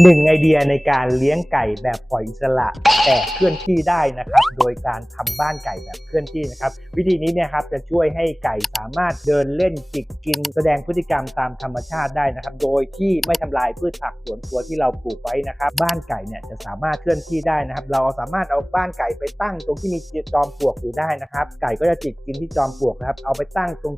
หนึ่งไอเดียในการเลี้ยงไก่แบบปล่อยอิสระ แต่เคลื่อนที่ได้นะครับ โดยการทำบ้านไก่แบบเคลื่อนที่นะครับ วิธีนี้เนี่ยครับจะช่วยให้ไก่สามารถเดินเล่นจิกกิน แสดงพฤติกรรมตามธรรมชาติได้นะครับ โดยที่ไม่ทำลายพืชผักสวนครัวที่เราปลูกไว้นะครับ บ้านไก่เนี่ยจะสามารถเคลื่อนที่ได้นะครับ เราสามารถเอาบ้านไก่ไปตั้งตรงที่มีจอมปลวกอยู่ได้นะครับ ไก่ก็จะจิกกินที่จอมปลวกนะครับ เอาไปตั้งตรง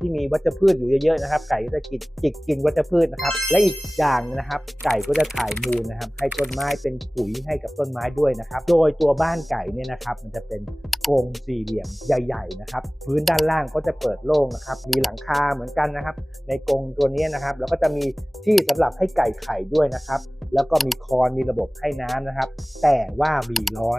ที่มีวัชพืชอยู่เยอะๆนะครับ ไก่ก็จะกินจิกกินวัชพืชนะครับ และอีกอย่างนะครับ ไก่ก็จะถ่ายมูลนะครับให้ต้นไม้เป็นปุ๋ยให้กับต้นไม้ด้วยนะครับ โดยตัวบ้านไก่เนี่ยนะครับ มันจะเป็นกรงสี่เหลี่ยมใหญ่ๆนะครับพื้นด้านล่างก็จะเปิดโล่งนะครับ มีหลังคาเหมือนกันนะครับ ในกรงตัวนี้นะครับแล้วก็จะมีที่สำหรับให้ไก่ไข่ด้วยนะครับ แล้วก็มีคอนมีระบบให้น้ำนะครับ แต่ว่ามีล้อ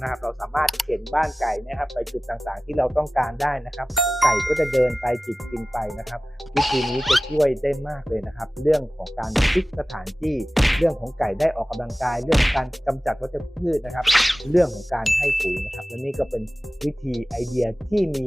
นะครับ เราสามารถเข็นบ้านไก่นะครับ ไปจุดต่างๆ ที่เราต้องการได้นะครับ ไก่ก็จะเดินไปจิกกินไปนะครับ วิธีนี้จะช่วยได้มากเลยนะครับ เรื่องของการพลิกสถานที่ เรื่องของไก่ได้ออกกำลังกาย เรื่องของการกำจัดวัชพืชนะครับ เรื่องของการให้ปุ๋ยนะครับและนี่ก็เป็นวิธีไอเดียที่มี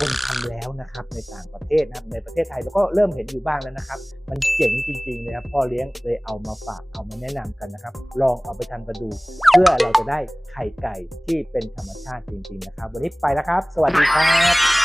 คนทำแล้วนะครับในต่างประเทศนะครับในประเทศไทยเราก็เริ่มเห็นอยู่บ้างแล้วนะครับ มันเจ๋งจริงๆเลยครับพ่อเลี้ยงเลยเอามาฝากเอามาแนะนำกันนะครับ ลองเอาไปทำกันดู เพื่อเราจะได้ไข่ไก่ที่เป็นธรรมชาติจริง ๆ นะครับ วันนี้ไปแล้วครับ สวัสดีครับ